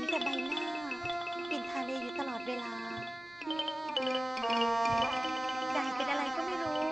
นแต่ใบหน้ากลิ่นทาเลอยู่ตลอดเวลา ใจเป็นอะไรก็ไม่รู้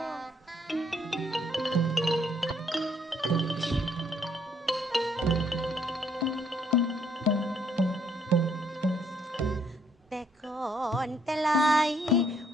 แต่ก่อนแต่ไร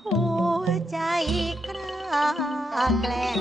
หัวใจกล้าแกล้ง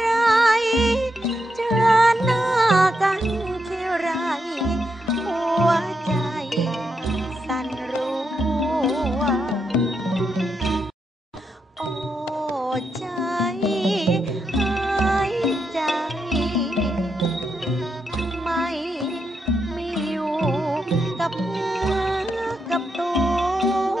ับเนื้อกับตัว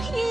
เพี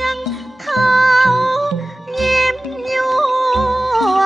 ยงเขายิ้มยั่ว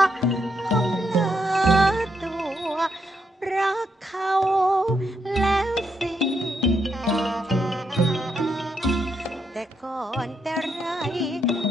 ผมเลอตัว รักเขาแล้วสิ แต่ก่อนแต่ไร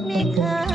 ไม่เคย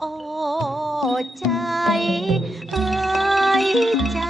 โอ้ใจเอ้ใจ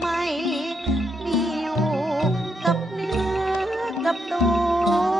ไม่มีอยู่กับเนื้อกับตั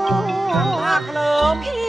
วภาคเลิเพี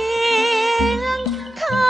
ยงเขา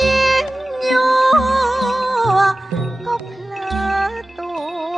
ยิ้ยู่ก็เพลอตัว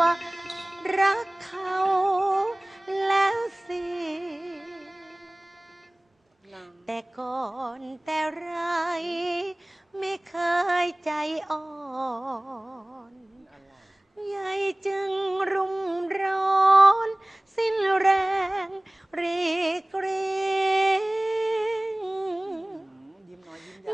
รักเขา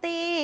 对。